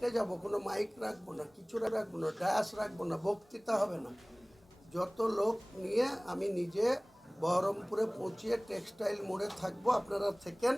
হেঁটে যাব, কোনো মাইক রাখব না, কিছু রাখব না ডায়াস রাখব না, বক্তৃতা হবে না। যত লোক নিয়ে আমি নিজে বহরমপুরে পৌঁছিয়ে টেক্সটাইল মোড়ে থাকব, আপনারা থেকেন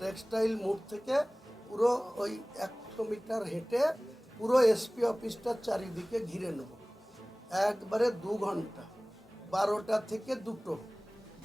টেক্সটাইল মোড় থেকে পুরো ওই একশো মিটার হেঁটে পুরো এসপি অফিসটার চারিদিকে ঘিরে নেব। একবারে দু ঘণ্টা, বারোটা থেকে দুটো।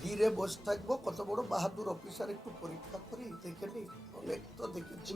ঘিরে বসে থাকব কত বড় বাহাদুর অফিসার একটু পরীক্ষা করি দেখে নিই অনেক তো দেখেছি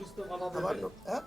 হ্যাঁ?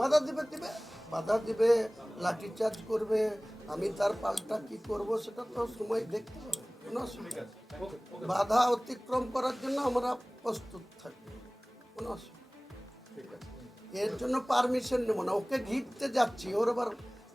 বাধা দিবে দিবে বাধা দিবে লাঠিচার্জ করবে আমি তার পাল্টা কি করব সেটা তো সময় দেখতে হবে কোনো অসুবিধা বাধা অতিক্রম করার জন্য আমরা প্রস্তুত থাকব কোনো অসুবিধা এর জন্য পারমিশন নেব না ওকে ঘিরতে যাচ্ছি ওর আবার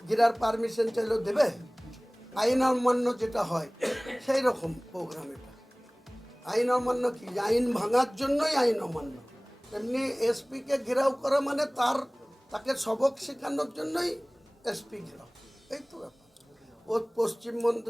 ঘিরার পারমিশন চাইলেও দেবে? আইন অমান্য যেটা হয়। সেই রকম প্রোগ্রাম এটা। আইন অমান্য কি? আইন ভাঙার জন্যই আইন অমান্য। তেমনি এসপিকে ঘেরাও করা মানে তার, তাকে সবক শেখানোর জন্যই এসপি ঘেরাও। এই তো ব্যাপার। ও পশ্চিমবঙ্গ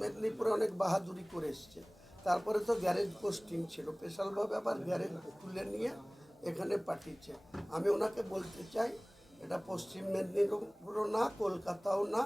মেদিনীপুরে অনেক বাহাদুরি করে এসছে। তারপরে তো গ্যারেজ পোস্টিং ছিল। স্পেশালভাবে আবার গ্যারেজ তুলে নিয়ে এখানে পাঠিয়েছে। আমি ওনাকে বলতে চাই, এটা পশ্চিম মেদিনীপুরও না, কলকাতাও না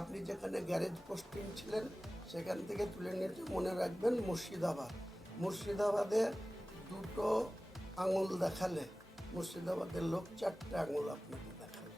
আপনি যেখানে গ্যারেজ পোস্টিং ছিলেন, সেখান থেকে তুলে নিয়েছে মনে রাখবেন মুর্শিদাবাদ। মুর্শিদাবাদে দুটো আঙুল দেখালে, মুর্শিদাবাদের লোক চারটে আঙুল আপনাকে দেখালে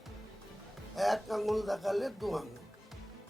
এক আঙুল দেখালে দু আঙুল,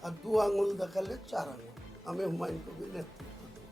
আর দু আঙুল দেখালে চার আঙুল। আমি হুমায়ুন কবির নেতৃত্ব দেব।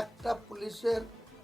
একটা পুলিশের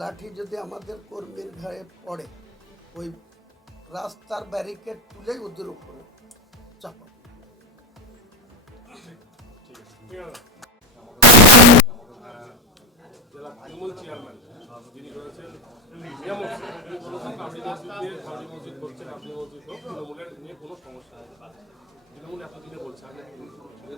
লাঠি যদি আমাদের কর্মীর ঘাড়ে পড়ে, ওই রাস্তার ব্যারিকেড তুলেই ওদের উপরে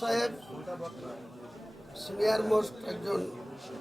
সাহেব সিনিয়র মোস্ট একজন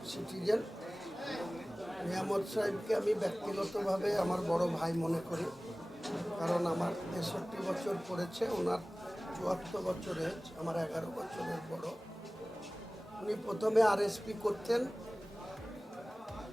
সিটিজেন। নিয়ামত সাহেবকে আমি ব্যক্তিগতভাবে আমার বড় ভাই মনে করি, কারণ আমার তেষট্টি বছর পড়েছে, ওনার চুয়াত্তর বছরের, আমার এগারো বছরের বড়। উনি প্রথমে আরএসপি করতেন।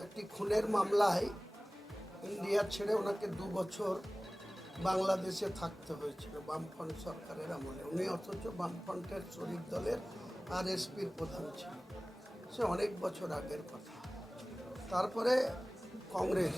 একটি খুনের মামলায় ইন্ডিয়া ছেড়ে ওনাকে দু বছর বাংলাদেশে থাকতে হয়েছিল, বামফ্রন্ট সরকারের আমলে। উনি অথচ বামফ্রন্টের শরিক দলের আর আরএসপির প্রধান ছিল সে অনেক বছর আগের কথা। তারপরে কংগ্রেস,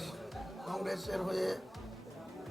কংগ্রেসের হয়ে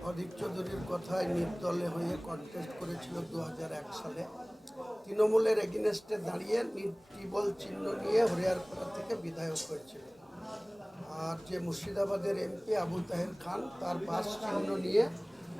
অধীর চৌধুরীর কথায় নির্দলে হয়ে কন্টেস্ট করেছিল দু এক সালে। তৃণমূলের এগেনস্টে দাঁড়িয়ে টিবল চিহ্ন নিয়ে হরিয়ারপাড়া থেকে বিধায়ক হয়েছিল। আর যে মুর্শিদাবাদের এমপি আবু তাহের খান, তার বাস চিহ্ন নিয়ে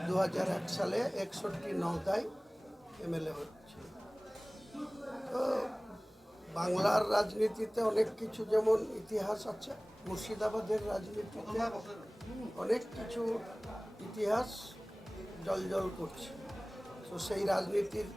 দু হাজার এক সালে একষট্টি নওদায় এমএলএ হচ্ছে। তো বাংলার রাজনীতিতে অনেক কিছু যেমন ইতিহাস আছে, মুর্শিদাবাদের রাজনীতিতে অনেক কিছু ইতিহাস জলজল করছে। তো সেই রাজনীতির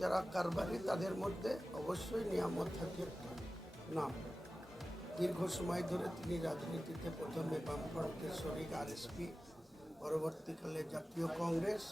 যারা কারবারি, তাদের মধ্যে অবশ্যই নিয়ামত থাকে নাম। দীর্ঘ সময় ধরে তিনি রাজনীতিতে প্রথমে বামফ্রন্টের শরিক আরএসপি, পরবর্তীকালে জাতীয় কংগ্রেস,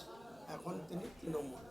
এখন তিনি তৃণমূল।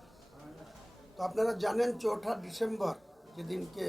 তো আপনারা জানেন চৌঠা ডিসেম্বর যেদিনকে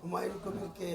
হুমায়ুন কবিরকে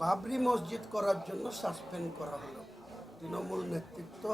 বাবরি মসজিদ করার জন্য সাসপেন্ড করা হলো। তৃণমূল নেতৃত্ব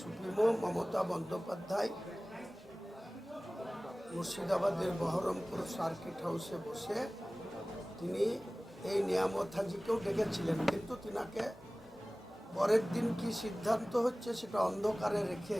সুপ্রিমো মমতা বন্দ্যোপাধ্যায় মুর্শিদাবাদের বহরমপুর সার্কিট হাউসে বসে তিনি এই নিয়ামত হাজিকেও ডেকেছিলেন। কিন্তু তিনাকে পরের দিন কি সিদ্ধান্ত হচ্ছে সেটা অন্ধকারে রেখে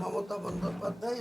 মমতা বন্দ্যোপাধ্যায়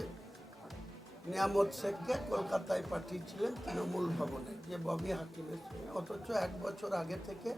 নিয়ামত শেখকে কলকাতায় পাঠিয়েছিলেন তৃণমূল ভবনে। যে ববি হাকিমের অথচ এক বছর আগে থেকে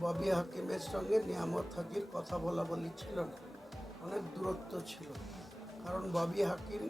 ববি হাকিমের সঙ্গে নিয়ামত হাজির কথা বলা বলি ছিল না। অনেক দূরত্ব ছিল। কারণ ববি হাকিম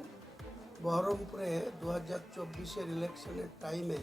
বহরমপুরে দু হাজার চব্বিশের ইলেকশনের টাইমে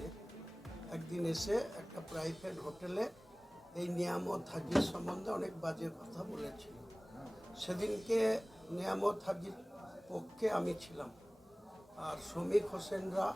একদিন এসে একটা প্রাইভেট হোটেলে এই নিয়ামত হাজির সম্বন্ধে অনেক বাজে কথা বলেছিল। সেদিনকে নিয়ামত হাজির পক্ষে আমি ছিলাম। আর শ্রমিক হোসেনরা,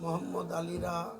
মোহাম্মদ আলীরা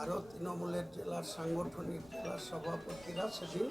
আরও তৃণমূলের জেলার সাংগঠনিক জেলার সভাপতিরা সেদিন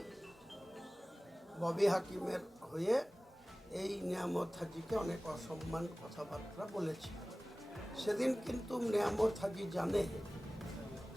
ববি হাকিমের হয়ে এই নিয়ামত হাজিকে অনেক অসম্মান কথাবার্তা বলেছিল। সেদিন কিন্তু নিয়ামত হাজি জানে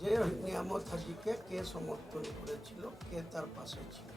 যে নিয়ামত হাজিকে কে সমর্থন করেছিল, কে তার পাশে ছিল।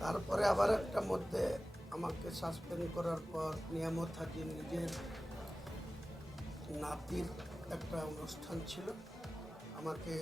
তারপরে আবার একটা মধ্যে আমাকে সাসপেন্ড করার পর নিয়ামত হাজি নিজের নাতির একটা অনুষ্ঠান ছিল। আমাকে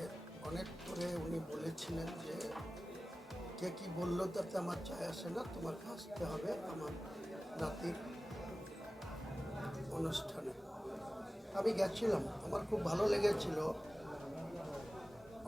অনেক করে উনি বলেছিলেন যে, কে কি বলল তাতে আমার চায় আসে না, তোমাকে আসতে হবে আমার নাতির অনুষ্ঠানে। আমি গেছিলাম, আমার খুব ভালো লেগেছিল।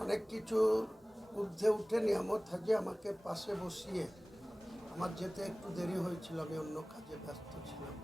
অনেক কিছু ঊর্ধ্বে উঠে নিয়ামত হাজি আমাকে পাশে বসিয়ে, আমার যেতে একটু দেরি হয়েছিল, আমি অন্য কাজে ব্যস্ত ছিলাম।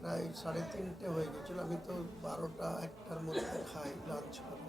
প্রায় সাড়ে তিনটে হয়ে গেছিল। আমি তো বারোটা, একটার মধ্যে খাই লাঞ্চ করি।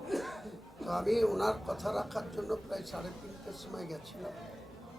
তো আমি ওনার কথা রাখার জন্য প্রায় সাড়ে তিনটের সময় গেছিলাম।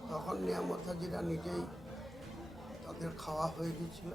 তখন নিয়ামত হাজিরা নিজেই তাদের খাওয়া হয়ে গেছিল।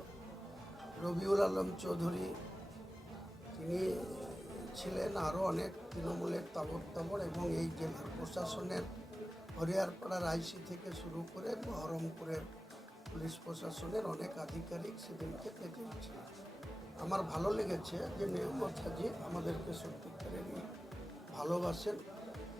রবিউল আলম চৌধুরী, তিনি ছিলেন আরও অনেক তৃণমূলের তাবর তাবর এবং এই জেলার প্রশাসনের হরিয়ারপাড়ার আইসি থেকে শুরু করে বহরমপুরের পুলিশ প্রশাসনের অনেক আধিকারিক সেদিনকে দেখেছিল আমার ভালো লেগেছে যে নিয়ামত হাজি আমাদেরকে সত্যিকারেরই ভালোবাসেন,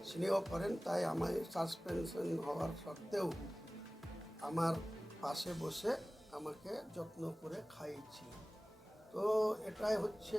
স্নেহ করেন, তাই আমায় সাসপেনশন হওয়ার সত্ত্বেও আমার পাশে বসে আমাকে যত্ন করে খাইয়েছিল। তো এটাই হচ্ছে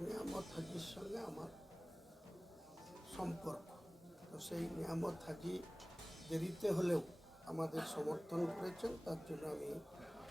নিয়ামত হাজির সঙ্গে আমার সম্পর্ক। তো সেই নিয়ামত হাজি দেরিতে হলেও আমাদের সমর্থন করেছেন, তার জন্য আমি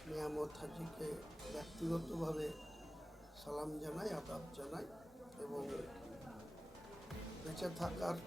নিয়ামত হাজিকে ব্যক্তিগতভাবে সালাম জানাই, আদাব জানাই এবং বেঁচে থাকার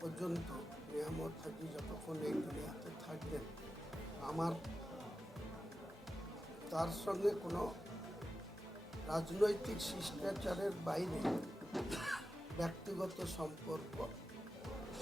পর্যন্ত নিয়ামত হাজি যতক্ষণ এই দুনিয়াতে থাকবেন, আমার তার সঙ্গে কোনো রাজনৈতিক শিষ্টাচারের বাইরে ব্যক্তিগত সম্পর্ক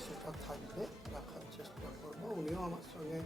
সেটা থাকবে, রাখার চেষ্টা করব। উনিও আমার সঙ্গে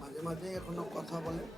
মাঝে মাঝে এখনও কথা বলেন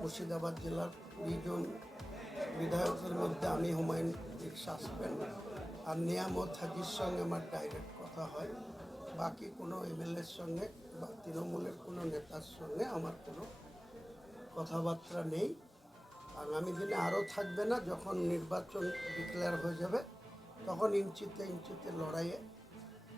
মুর্শিদাবাদ জেলার দুইজন বিধায়কের মধ্যে আমি হুমায়ুন সাসপেন্ড আর নিয়ামত হাজির সঙ্গে আমার ডাইরেক্ট কথা হয়। বাকি কোনো এমএলএর সঙ্গে বা তৃণমূলের কোনো নেতার সঙ্গে আমার কোনো কথাবার্তা নেই। আগামী দিনে আরও থাকবে না, যখন নির্বাচন ডিক্লেয়ার হয়ে যাবে, তখন ইঞ্চিতে ইঞ্চিতে লড়াইয়ে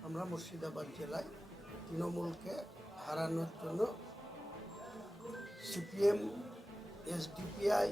আমরা মুর্শিদাবাদ জেলায় তৃণমূলকে হারানোর জন্য CPM, SDPI,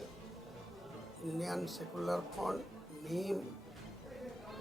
Indian secular front, নিম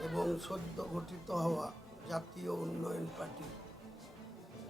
এবং সদ্য গঠিত হওয়া জাতীয় উন্নয়ন পার্টি,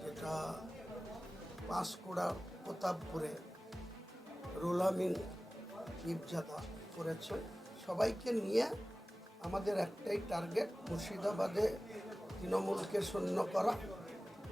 যেটা পাঁশকুড়ার প্রতাপপুরে রোলামিন ইবজাদা করেছেন সবাইকে নিয়ে আমাদের একটাই টার্গেট মুর্শিদাবাদে তৃণমূলকে শূন্য করা।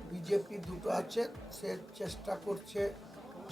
বিজেপি দুটো আছে, সে চেষ্টা করছে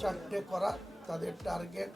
চারটে করা তাদের টার্গেট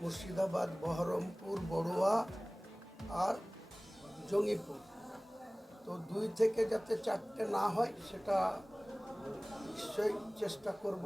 মুর্শিদাবাদ, বহরমপুর, বড়ুয়া আর জঙ্গিপুর। তো দুই থেকে যাতে চারটে না হয়, সেটা নিশ্চয়ই চেষ্টা করব।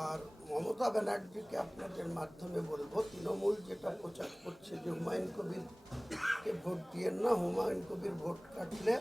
আর মমতা ব্যানার্জিকে আপনাদের মাধ্যমে বলব, তৃণমূল যেটা প্রচার করছে যে হুমায়ুন কবিরকে ভোট দিয়ে না, হুমায়ুন কবির ভোট কাটলে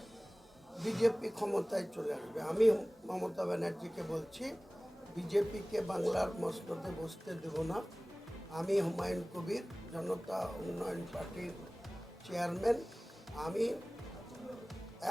বিজেপি ক্ষমতায় চলে আসবে। আমি মমতা ব্যানার্জিকে বলছি বিজেপিকে বাংলার মসনদে বসতে দেব না। আমি হুমায়ুন কবির, জনতা উন্নয়ন পার্টির চেয়ারম্যান। আমি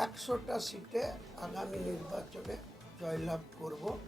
একশোটা সিটে আগামী নির্বাচনে জয়লাভ করব।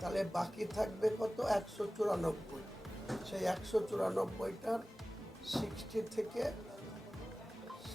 তাহলে বাকি থাকবে কত? একশো চুরানব্বই। সেই একশো চুরানব্বইটার সিক্সটি থেকে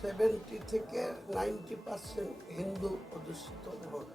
সেভেন্টি থেকে নাইনটি পার্সেন্ট হিন্দু অধ্যুষিত ভোট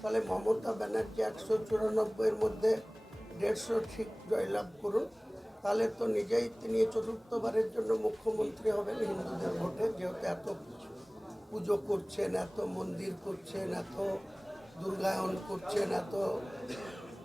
তাহলে মমতা ব্যানার্জি একশো চুরানব্বইয়ের মধ্যে দেড়শো ঠিক জয়লাভ করুন। তাহলে তো নিজেই তিনি চতুর্থবারের জন্য মুখ্যমন্ত্রী হবেন হিন্দুদের ভোটে, যেহেতু এত পুজো করছেন, এত মন্দির করছেন, এত দুর্গায়ন করছেন, এত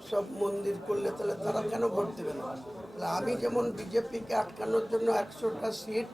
সব মন্দির করলে তাহলে তারা কেন ভোট দেবে না তাহলে আমি যেমন বিজেপিকে আটকানোর জন্য একশোটা সিট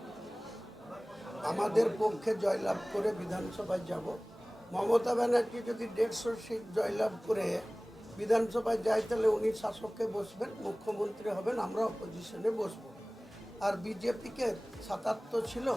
আমাদের পক্ষে জয়লাভ করে বিধানসভায় যাব। মমতা ব্যানার্জি যদি দেড়শো সিট জয়লাভ করে বিধানসভায় যায়, তাহলে উনি শাসককে বসবেন, মুখ্যমন্ত্রী হবেন, আমরা অপোজিশনে বসবো। আর বিজেপিকে সাতাত্তর ছিল,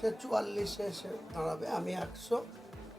সে চুয়াল্লিশে এসে দাঁড়াবে, আমি একশো।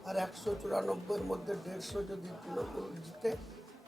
আর একশো চুরানব্বইয়ের মধ্যে দেড়শো যদি তৃণমূল জিতে,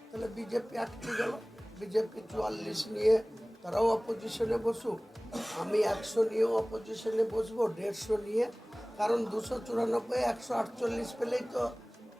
তাহলে বিজেপি আটকে গেল। বিজেপি চুয়াল্লিশ নিয়ে তারাও অপোজিশনে বসুক। আমি একশো নিয়েও অপোজিশনে বসবো, দেড়শো নিয়ে। কারণ দুশো চুরানব্বই, একশো আটচল্লিশ পেলেই তো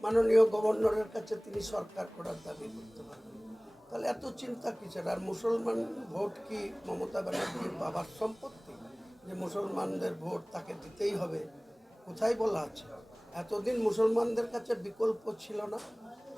মাননীয় গভর্নরের কাছে তিনি সরকার করার দাবি করতে পারবেন। তাহলে এত চিন্তা কিসের? আর মুসলমান ভোট কি মমতা ব্যানার্জির বাবার সম্পত্তি? যে মুসলমানদের ভোট তাকে দিতেই হবে, কোথায় বলা আছে? এতদিন মুসলমানদের কাছে বিকল্প ছিল না।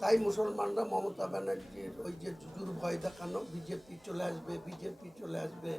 তাই মুসলমানরা মমতা ব্যানার্জির ওই যে জুজুর ভয় দেখানো, বিজেপি চলে আসবে, বিজেপি চলে আসবে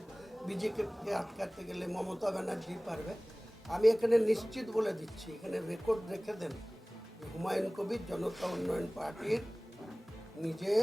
বিজেপিকে আটকাতে গেলে মমতা ব্যানার্জি পারবে? আমি এখানে নিশ্চিত বলে দিচ্ছি, এখানে রেকর্ড রেখে দেন। হুমায়ুন কবির, জনতা উন্নয়ন পার্টির নিজে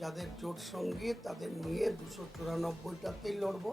যাদের জোট সঙ্গী, তাদের নিয়ে দুশো চুরানব্বইটাতেই লড়ব।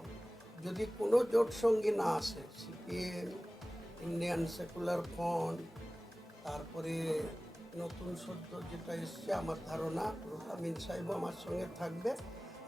যদি কোনো জোট সঙ্গী না আসে, সিপিএম, ইন্ডিয়ান সেকুলার ফ্রন্ট, তারপরে নতুন সদ্য যেটা এসছে আমার ধারণা রুহামিন সাহেবও আমার সঙ্গে থাকবে।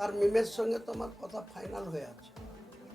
আর মিমের সঙ্গে তো আমার কথা ফাইনাল হয়ে আছে।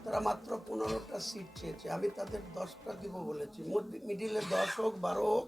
তারা মাত্র পনেরোটা সিট চেয়েছে। আমি তাদের দশটা দিব বলেছি। মিডিলে দশ হোক বারো হোক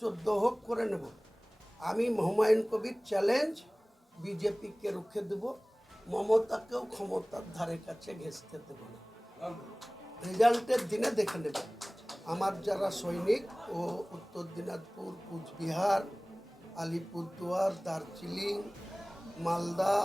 চোদ্দ হোক করে নেব। আমি হুমায়ুন কবির চ্যালেঞ্জ বিজেপিকে রুখে দেব। মমতাকেও ক্ষমতার ধারে কাছে ঘেঁচতে দেব না। রেজাল্টের দিনে দেখে নেব। আমার যারা সৈনিক ও উত্তর দিনাজপুর, কুচবিহার, আলিপুরদুয়ার, দার্জিলিং, মালদা,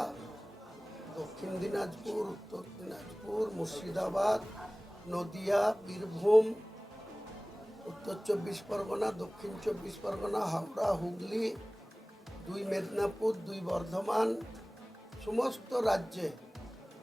দক্ষিণ দিনাজপুর, উত্তর দিনাজপুর, মুর্শিদাবাদ, নদিয়া, বীরভূম, উত্তর চব্বিশ পরগনা, দক্ষিণ চব্বিশ পরগনা, হাওড়া, হুগলি, দুই মেদিনীপুর, দুই বর্ধমান, সমস্ত রাজ্যে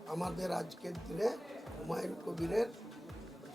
আমাদের আজকের দিনে হুমায়ুন কবিরের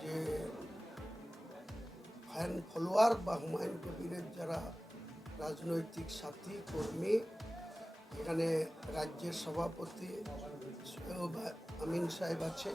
যে ফ্যান ফলোয়ার বা হুমায়ুন কবিরের যারা রাজনৈতিক সাথী, কর্মী, এখানে রাজ্যের সভাপতি আমিন সাহেব আছে,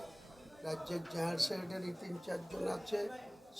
রাজ্যের জেনারেল সেক্রেটারি তিন চারজন আছে,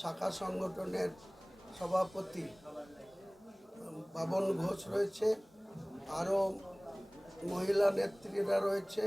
শাখা সংগঠনের সভাপতি বাবন ঘোষ রয়েছে, আরও মহিলা নেত্রীরা রয়েছে।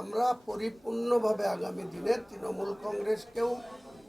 আমরা পরিপূর্ণভাবে আগামী দিনে তৃণমূল কংগ্রেসকেও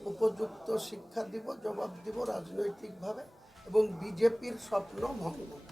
উপযুক্ত শিক্ষা দিব, জবাব দিব রাজনৈতিকভাবে এবং বিজেপির স্বপ্ন ভঙ্গ করব।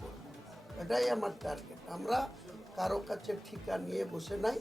এটাই আমার টার্গেট আমরা কারও কাছে ঠিকা নিয়ে বসে নাই।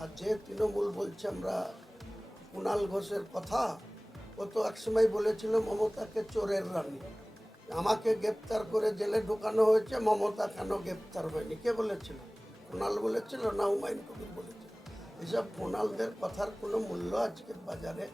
আর যে তৃণমূল বলছে আমরা কুণাল ঘোষের কথা, ও তো একসময় বলেছিল মমতাকে চোরের রানী। আমাকে গ্রেপ্তার করে জেলে ঢোকানো হয়েছে, মমতা কেন গ্রেপ্তার হয়নি? কে বলেছিল? কুণাল বলেছিল না হুমায়ুন কবির বলেছিল। এসব কুণালদের কথার কোনো মূল্য আজকের বাজারে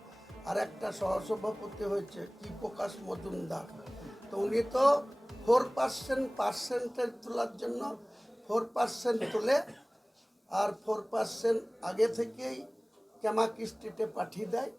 আর একটা সহসভাপতি হয়েছে কি প্রকাশ মজুমদার। তো উনি তো ফোর পার্সেন্ট পার্সেন্টেজ তোলার জন্য ফোর পার্সেন্ট তুলে, আর ফোর পার্সেন্ট আগে থেকেই ক্যামা স্ট্রিটে পাঠিয়ে দেয়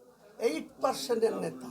এইট পার্সেন্টের নেতা।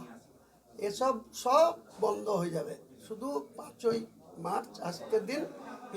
এসব সব বন্ধ হয়ে যাবে। শুধু পাঁচই মার্চ আজকের দিন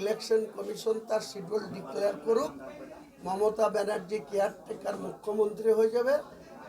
ইলেকশন কমিশন তার শিডিউল ডিক্লেয়ার করুক। মমতা ব্যানার্জি কেয়ারটেকার মুখ্যমন্ত্রী হয়ে যাবে।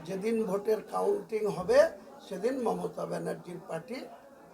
যেদিন ভোটের কাউন্টিং হবে সেদিন মমতা ব্যানার্জির পার্টি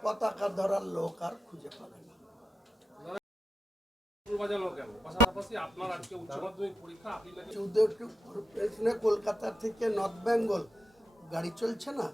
পতাকা ধরার লোক আর খুঁজে পাবে না। কলকাতা থেকে নর্থ বেঙ্গল গাড়ি চলছে না?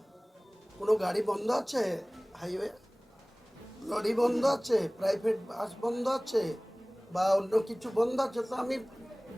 কোনো গাড়ি বন্ধ আছে? হাইওয়ে লরি বন্ধ আছে? প্রাইভেট বাস বন্ধ আছে? বা অন্য কিছু বন্ধ আছে? তো আমি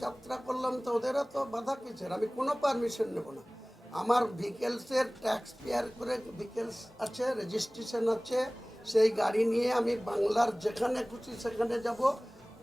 যাত্রা করলাম তো ওদেরও তো বাধা কিসের? আমি কোনো পারমিশন নেব না। আমার ভিকেলসের ট্যাক্স পেয়ার করে ভিকেলস আছে রেজিস্ট্রেশন আছে সেই গাড়ি নিয়ে আমি বাংলার যেখানে খুশি সেখানে যাব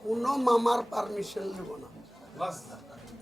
কোনো মামার পারমিশন নেব না বাস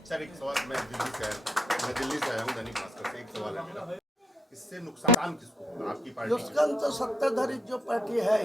सर एक सवाल मैं दिल्ली से आया मैं दिल्ली से आया हूँ दैनिक भास्कर से एक सवाल है मेरा इससे नुकसान किसको होगा? आपकी पार्टी नुकसान तो सत्ताधारी जो पार्टी है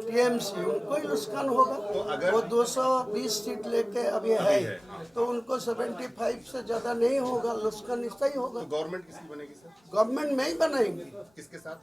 टीएमसी उनको ही नुकसान होगा। तो अगर- वो 220 सीट लेके अभी है है, हाँ। तो उनको 75 से ज़्यादा नहीं होगा नुकसान इसका ही होगा। तो गवर्नमेंट किसकी बनेगी सर? गवर्नमेंट में ही बनाएँगे किसके साथ?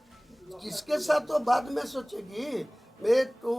किसके साथ तो बाद में सोचेगी। मैं टू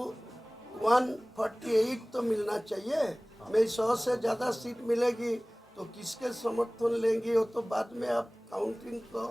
वन फोर्टी एट तो मिलना चाहिए। मैं सौ से ज़्यादा सीट मिलेगी तो किसके समर्थन लेंगी वो तो बाद में आप काउंटिंग को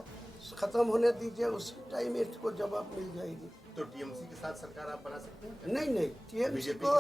ख़त्म होने दीजिए उसी टाइम इसको जवाब मिल जाएगी। तो टीएमसी के साथ सरकार आप बना सकते हैं? नहीं नहीं टीएमसी को?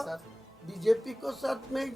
बीजेपी को साथ में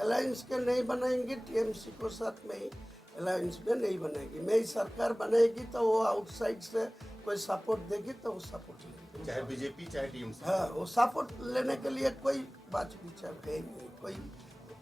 अलायंस के नहीं बनाएँगे टीएमसी को साथ में ही अलायंस में नहीं बनेगी नई सरकार बनेगी तो वो आउटसाइड से कोई सपोर्ट देगी तो वो सपोर्ट लेगी। चाहे बीजेपी चाहे टीएमसी हाँ वो सपोर्ट लेने के लिए कोई बात विचार है नहीं कोई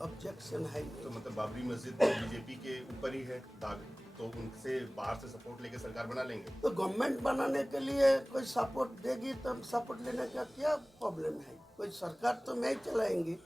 ऑब्जेक्शन है ही तो मतलब बाबरी मस्जिद बीजेपी के ऊपर ही है दाग? तो उनसे बाहर से सपोर्ट लेके सरकार बना लेंगे। तो गवर्नमेंट बनाने के लिए कोई सपोर्ट देगी तो सपोर्ट लेने का क्या प्रॉब्लम है? कोई सरकार तो मैं ही चलाएँगी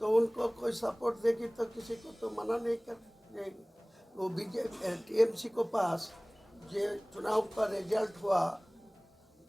तो उनको कोई सपोर्ट देगी तो किसी को तो मना नहीं कर जाएगी वो बीजेपी टीएमसी को पास जो चुनाव का रिज़ल्ट हुआ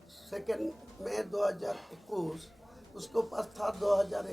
सेकेंड मई 2021 उसको पास था दो हज़ार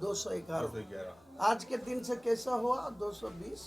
दो सौ ग्यारह। दो सौ आज के दिन से कैसा हुआ? 220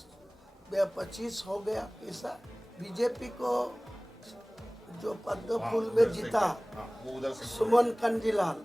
पच्चीस हो गया कैसा बीजेपी को जो पद्म फूल में जीता हाँ सुमन कंजीलाल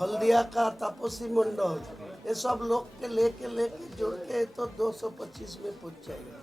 हल्दिया का तापसी मंडल ये सब लोग के लेके लेके जोड़ के तो 225 में पहुँच जाएगा।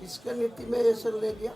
किसके नीति में ऐसे ले गया?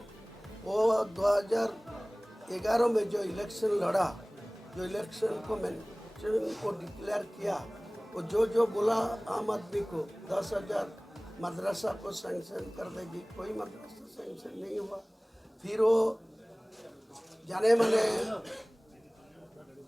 वो 2011 में जो इलेक्शन लड़ा जो इलेक्शन को मैंने को डिक्लेयर किया वो जो जो बोला आम आदमी को दस हज़ार मदरसा को सैंक्शन कर देगी। कोई मदरसा सैंक्शन नहीं हुआ। फिर वो जाने माने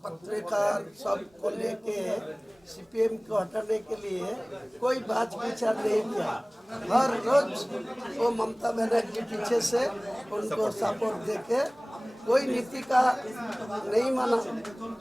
पत्रकार सबको लेके सीपीएम को हटाने के लिए कोई बात विचार नहीं किया। हर रोज वो ममता बनर्जी पीछे से उनको सपोर्ट देके कोई नीति का नहीं माना।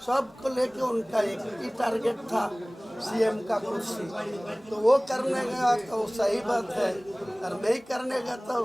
सबको लेके उनका एक ही टारगेट था सीएम का कुर्सी। तो वो करने गया तो सही बात है और नहीं करने गया तो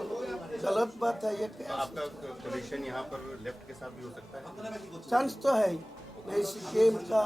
गलत बात है ये। आपका यहाँ पर लेफ़्ट के साथ भी हो सकता है? चांस तो है नहीं सीपीएम का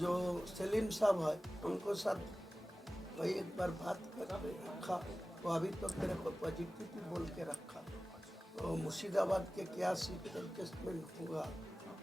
जो सलीम साहब है उनको साथ वही एक बार बात करके रखा। वो अभी तो मेरे को पॉजिटिव बोल के रखा। तो मुर्शिदाबाद के क्या सीट एडजस्टमेंट होगा?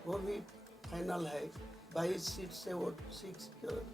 वो भी फाइनल है। बाईस सीट से वो सिक्स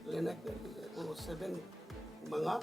लेने के लिए वो सेवन मंगा।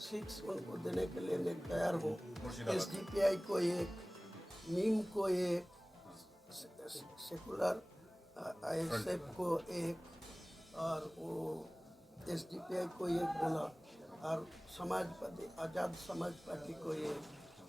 सिक्स उनको देने के लिए मैं तैयार हूँ। एस डी पी आई को एक नीम को एक सेकुलर आई एस एफ़ को एक और वो एस डी पी आई को एक बोला। और समाजवादी आज़ाद समाज पार्टी को एक।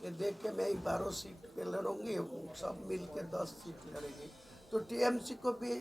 ये देख के मैं बारह सीट पे लड़ूँगी वो सब मिल के दस सीट लड़ेंगे। तो टीएमसी को भी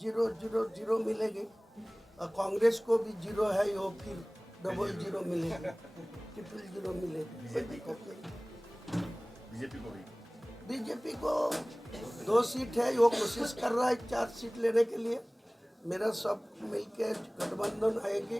ज़ीरो ज़ीरो ज़ीरो मिलेगी और कांग्रेस को भी ज़ीरो है वो फिर डबल ज़ीरो मिलेगी ट्रिपल ज़ीरो मिलेगी। कोई दिक्कत बीजेपी को भी। बीजेपी को दो सीट है वो कोशिश कर रहा है चार सीट लेने के लिए। मेरा सब मिलके गठबंधन आएगी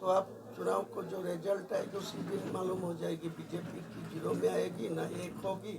तो आप चुनाव को जो रिजल्ट आएगी उसी दिन मालूम हो जाएगी बीजेपी की जीरो में आएगी ना एक होगी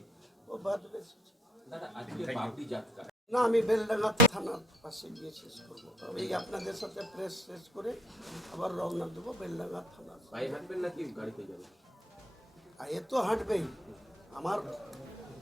वो बाद में দাদা আজকে বাবরি যাত্রা না আমি বেলডাঙ্গা থানার পাশে গিয়ে শেষ করবো এই আপনাদের সাথে প্রেস শেষ করে আবার রওনা দেবো বেলডাঙ্গা থানার পায়ে হাঁটবেন নাকি গাড়িতে যাবেন আর এ তো হাঁটবেই আমার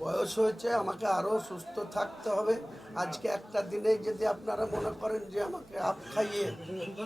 বয়স হয়েছে আমাকে আরও সুস্থ থাকতে হবে। আজকে একটা দিনেই যদি আপনারা মনে করেন যে আমাকে আপ খাইয়ে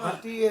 হাঁটিয়ে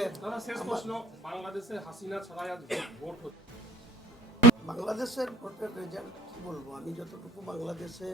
বাংলাদেশের ভোটের রেজাল্ট কী বলব? আমি যতটুকু বাংলাদেশে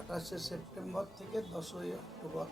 আঠাশে সেপ্টেম্বর থেকে দশই অক্টোবর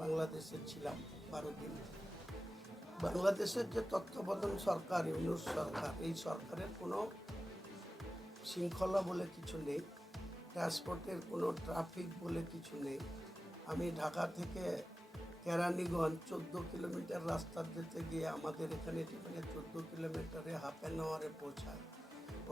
বাংলাদেশে ছিলাম বারো দিন। বাংলাদেশের যে তত্ত্বাবধান সরকার ইউনুস সরকার এই সরকারের কোনো শৃঙ্খলা বলে কিছু নেই ট্রান্সপোর্টের কোনো ট্রাফিক বলে কিছু নেই। আমি ঢাকা থেকে কেরানীগঞ্জ চোদ্দ কিলোমিটার রাস্তা যেতে গিয়ে আমাদের এখানে যেখানে চোদ্দ কিলোমিটারে হাফ অ্যান আওয়ারে পৌঁছায়,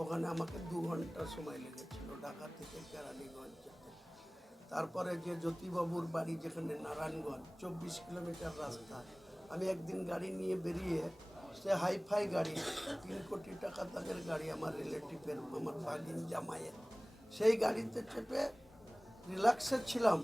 ওখানে আমাকে দু ঘণ্টা সময় লেগেছিল ঢাকা থেকে কেরানীগঞ্জ যেতে। তারপরে যে জ্যোতিবাবুর বাড়ি যেখানে নারায়ণগঞ্জ, চব্বিশ কিলোমিটার রাস্তা, আমি একদিন গাড়ি নিয়ে বেরিয়ে সে হাইফাই গাড়ি, তিন কোটি টাকা তাদের গাড়ি আমার রিলেটিভের, আমার ভাগিন জামাইয়ের। সেই গাড়িতে চেপে রিল্যাক্সে ছিলাম,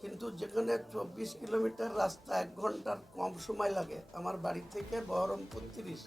কিন্তু যেখানে চব্বিশ কিলোমিটার রাস্তা এক ঘণ্টার কম সময় লাগে, আমার বাড়ি থেকে বহরমপুর তিরিশ,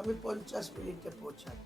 আমি পঞ্চাশ মিনিটে পৌঁছাই।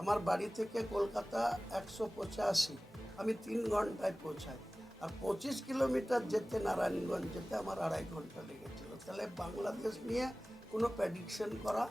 আমার বাড়ি থেকে কলকাতা একশো পঁচাশি, আমি তিন ঘন্টায় পৌঁছাই। আর পঁচিশ কিলোমিটার যেতে নারায়ণগঞ্জ যেতে আমার আড়াই ঘণ্টা লেগেছিল। তাহলে বাংলাদেশ নিয়ে কোনো প্রেডিকশন করা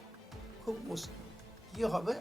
খুব মুশকিল। কী হবে?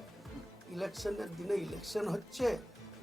ইলেকশনের দিনে ইলেকশন হচ্ছে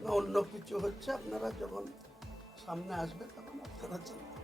না অন্য কিছু হচ্ছে? আপনারা যখন সামনে আসবে তখন আপনারা জানবেন।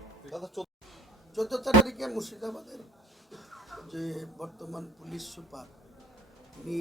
চোদ্দ তারিখে মুর্শিদাবাদের যে বর্তমান পুলিশ সুপার উনি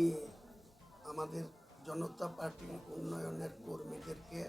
আমাদের জনতা পার্টি উন্নয়নের কর্মীদেরকে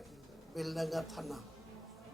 বেলডাঙ্গা থানা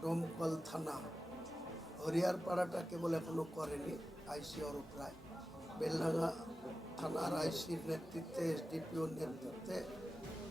ডোমকল থানা হরিয়ারপাড়াটা কেবল এখনও করেনি আইসি অরূপ রায় বেলডাঙ্গা থানার আইসির নেতৃত্বে এসডিপিওর নেতৃত্বে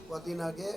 কদিন আগে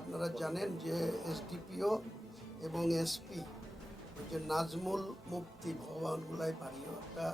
আপনারা জানেন যে এসডিপিও এবং এসপি ওই যে নাজমুল মুফতি ভগবানগুলাই বাড়ি ওটা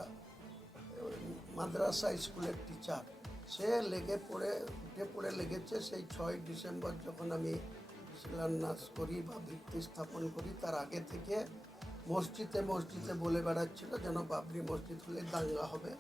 মাদ্রাসা স্কুলের টিচার। সে লেগে পড়ে, উঠে পড়ে লেগেছে সেই ছয় ডিসেম্বর যখন আমি শিলান্যাস করি বা ভিত্তি স্থাপন করি, তার আগে থেকে মসজিদে মসজিদে বলে বেড়াচ্ছিল যেন বাবরি মসজিদ হলে দাঙ্গা হবে।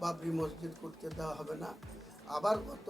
বাবরি মসজিদ করতে দেওয়া হবে না। আবার গত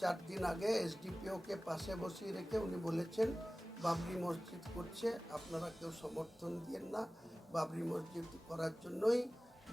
চার দিন আগে এসডিপিওকে পাশে বসিয়ে রেখে উনি বলেছেন, বাবরি মসজিদ করছে, আপনারা কেউ সমর্থন দিয়েন না। বাবরি মসজিদ করার জন্যই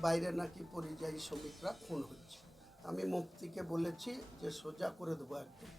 বাইরে নাকি পরিযায়ী শ্রমিকরা খুন হচ্ছে। আমি মুফতিকে বলেছি যে সোজা করে দেবো একদম।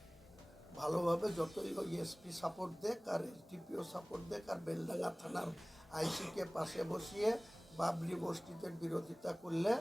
ভালোভাবে যতই এসপি সাপোর্ট দেখ আর এসডিপিও সাপোর্ট দেখ আর বেলডাঙ্গা থানার আইসিকে পাশে বসিয়ে বাবরি মসজিদের বিরোধিতা করলে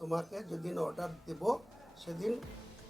তোমাকে যেদিন অর্ডার দেব, সেদিন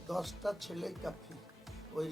দশটা ছেলেই কাফি। ওই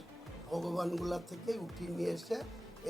ভগবানগুলা থেকে উঠিয়ে নিয়ে এসে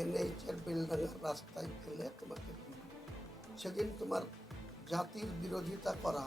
এনএইচের বেলডাঙ্গার রাস্তায় ফেলে তোমাকে সেদিন তোমার জাতির বিরোধিতা করা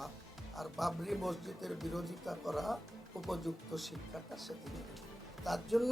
আর বাবরি মসজিদের বিরোধিতা করা উপযুক্ত শিক্ষাটা সেদিন তার জন্য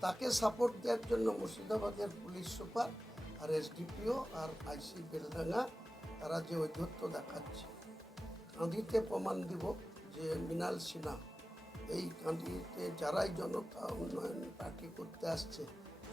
তাকে সাপোর্ট দেওয়ার জন্য মুর্শিদাবাদের পুলিশ সুপার আর এসডিপিও আর আইসি বেলডাঙ্গা, তারা যে ঐধত্য দেখাচ্ছে। কাঁদিতে প্রমাণ দিব যে মৃণাল সিনহা, এই কাঁদিতে যারাই জনতা উন্নয়ন পার্টি করতে আসছে,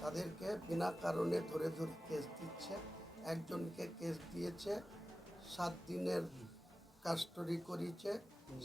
তাদেরকে বিনা কারণে ধরে ধরে কেস দিচ্ছে, একজনকে কেস দিয়েছে, সাত দিনের কাস্টডি করিয়েছে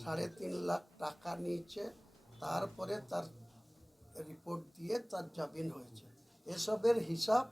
সাড়ে তিন লাখ টাকা নিয়েছে, তারপরে তার রিপোর্ট দিয়ে তার জামিন হয়েছে। এসবের হিসাব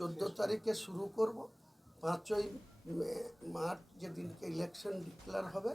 চোদ্দ তারিখে শুরু করব। পাঁচই মার্চ যেদিনকে ইলেকশন ডিক্লেয়ার হবে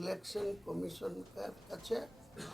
ইলেকশন কমিশনের কাছে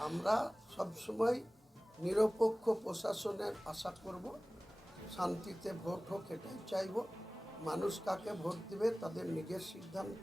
আমরা সবসময় নিরপেক্ষ প্রশাসনের আশা করব। শান্তিতে ভোট হোক এটাই চাইব। মানুষ কাকে ভোট দেবে তাদের নিজের সিদ্ধান্ত।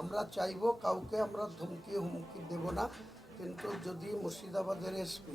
আমরা চাইব কাউকে আমরা ধমকি হুমকি দেব না। কিন্তু যদি মুর্শিদাবাদের এসপি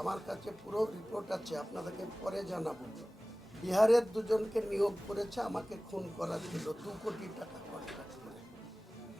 আমার কাছে পুরো রিপোর্ট আছে, আপনাদেরকে পরে জানাব। বিহারের দুজনকে নিয়োগ করেছে, আমাকে খুন করার জন্য দু কোটি টাকা কন্ট্রাক্ট করে।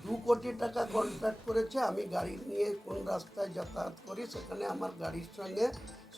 দু কোটি টাকা কন্ট্রাক্ট করেছে, আমি গাড়ি নিয়ে কোন রাস্তায় যাতায়াত করি, সেখানে আমার গাড়ির সঙ্গে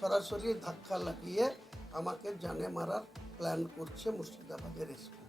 সরাসরি ধাক্কা লাগিয়ে আমাকে জানে মারার প্ল্যান করছে মুর্শিদাবাদের এসপি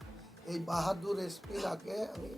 এই বাহাদুর এসপির আগে আমি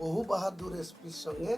বহু বাহাদুর এসপির সঙ্গে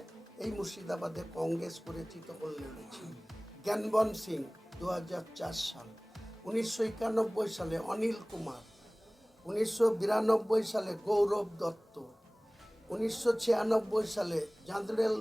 এই মুর্শিদাবাদে কংগ্রেস করেছি তখন লড়েছি। জ্ঞানবন সিং দু হাজার চার সাল। উনিশশো একানব্বই সালে অনিল কুমার, উনিশশো বিরানব্বই সালে গৌরব দত্ত, উনিশশো ছিয়ানব্বই সালে জাঁদরেল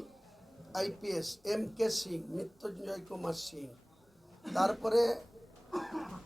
IPS M K Singh, Mrityunjay Kumar Singh. তারপরে,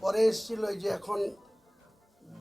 পরে এসেছিল যে এখন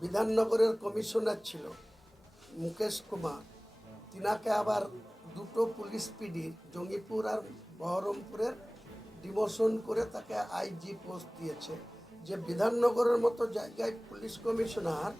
বিধাননগরের কমিশনার ছিল মুকেশ কুমার। তিনাকে আবার দুটো পুলিশ পিডি, জঙ্গিপুর আর বহরমপুরের ডিমোশন করে তাকে আইজি পোস্ট দিয়েছে। যে বিধাননগরের মতো জায়গায় পুলিশ কমিশনার,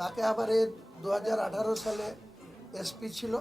তাকে আবার এ দু হাজার আঠারো সালে এসপি ছিল,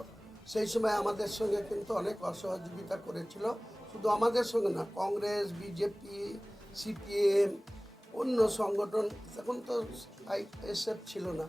সেই সময় আমাদের সঙ্গে কিন্তু অনেক অসহযোগিতা করেছিল। শুধু আমাদের সঙ্গে না, কংগ্রেস, বিজেপি, সিপিএম, অন্য সংগঠন তখন তো আইএসএফ ছিল না।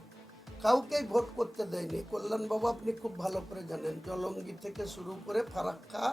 কাউকেই ভোট করতে দেয়নি। কল্যাণবাবু আপনি খুব ভালো করে জানেন, জলঙ্গি থেকে শুরু করে ফারাক্কা,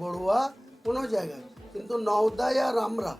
বড়ুয়া, কোনো জায়গায়। কিন্তু নওদায় আর আমরা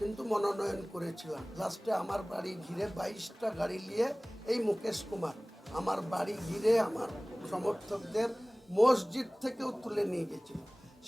কিন্তু মনোনয়ন করেছিলাম। লাস্টে আমার বাড়ি ঘিরে বাইশটা গাড়ি নিয়ে এই মুকেশ কুমার, আমার বাড়ি ঘিরে আমার সমর্থকদের মসজিদ থেকেও তুলে নিয়ে গেছিল।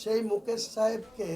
সেই মুকেশ সাহেবকে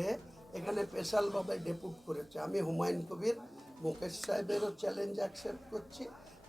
এখানে স্পেশালভাবে ডেপুট করেছে। আমি হুমায়ুন কবির, মুকেশ সাহেবেরও চ্যালেঞ্জ অ্যাকসেপ্ট করছি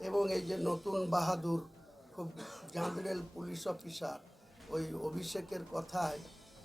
এবং এই যে নতুন বাহাদুর, খুব জাঁদরেল পুলিশ অফিসার ওই অভিষেকের কথায়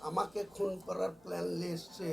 আমাকে খুন করার প্ল্যান এসছে।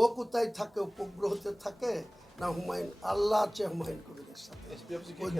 ও কোথায় থাকে উপগ্রহতে থাকে না হুমায়ুন আল্লাহ আছে হুমায়ুন কবিরের সাথে।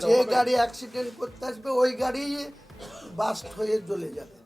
যে গাড়ি অ্যাক্সিডেন্ট করতে আসবে ওই গাড়ি বাস্ট হয়ে জ্বলে যাবে।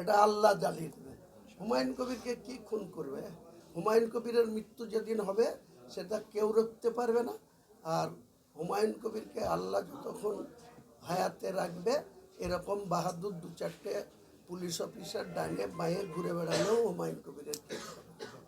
এটা আল্লাহ জ্বালিয়ে দেবে। হুমায়ুন কবিরকে কি খুন করবে? হুমায়ুন কবিরের মৃত্যু যেদিন হবে সেটা কেউ রুখতে পারবে না। আর হুমায়ুন কবিরকে আল্লাহ যতক্ষণ হায়াতে রাখবে এরকম বাহাদুর দু চারটে পুলিশ অফিসার ডানে বাঁয়ে ঘুরে বেড়ালেও হুমায়ুন কবিরের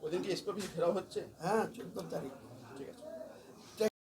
case হবে। ওদিন কি এসপি অফিস ঘেরাও হচ্ছে হ্যাঁ চোদ্দ তারিখ